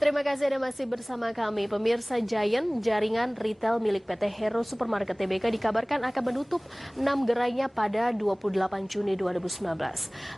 Terima kasih Anda masih bersama kami. Pemirsa Giant, jaringan retail milik PT Hero Supermarket TBK dikabarkan akan menutup 6 gerainya pada 28 Juni 2019.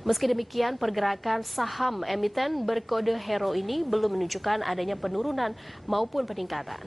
Meski demikian, pergerakan saham emiten berkode Hero ini belum menunjukkan adanya penurunan maupun peningkatan.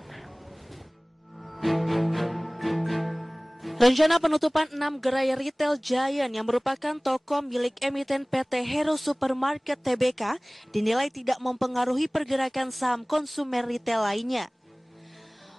Rencana penutupan enam gerai retail Giant yang merupakan toko milik emiten PT Hero Supermarket TBK dinilai tidak mempengaruhi pergerakan saham konsumen retail lainnya.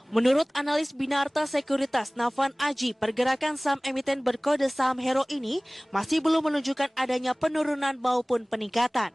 Menurut analis Binarta Sekuritas Navan Aji, pergerakan saham emiten berkode saham Hero ini masih belum menunjukkan adanya penurunan maupun peningkatan.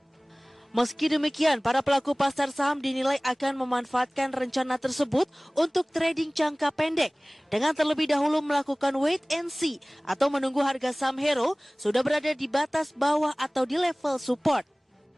Meski demikian, para pelaku pasar saham dinilai akan memanfaatkan rencana tersebut untuk trading jangka pendek dengan terlebih dahulu melakukan wait and see atau menunggu harga saham Hero sudah berada di batas bawah atau di level support.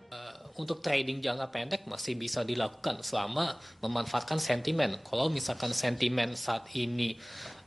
Eh, untuk trading jangka pendek masih bisa dilakukan selama memanfaatkan sentimen. Kalau misalkan sentimen saat ini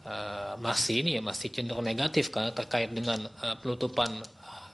uh, masih ini ya masih cenderung negatif karena terkait dengan uh, penutupan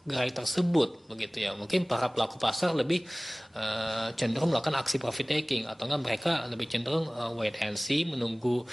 gerai tersebut begitu ya mungkin para pelaku pasar lebih uh, cenderung melakukan aksi profit taking atau enggak mereka lebih cenderung uh, wait and see menunggu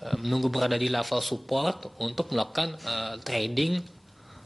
uh, menunggu berada di level support untuk melakukan uh, trading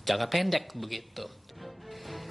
jangka pendek begitu.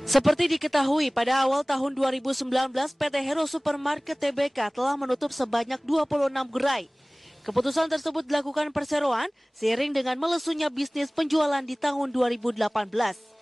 Seperti diketahui, pada awal tahun 2019 PT Hero Supermarket TBK telah menutup sebanyak 26 gerai. Keputusan tersebut dilakukan perseroan seiring dengan melesunya bisnis penjualan di tahun 2018.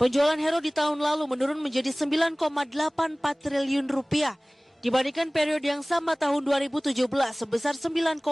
Penjualan Hero di tahun lalu menurun menjadi 9,84 triliun rupiah dibandingkan periode yang sama tahun 2017 sebesar 9,95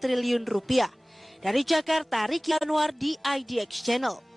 triliun rupiah. Dari Jakarta, Riki Anwar di IDX Channel.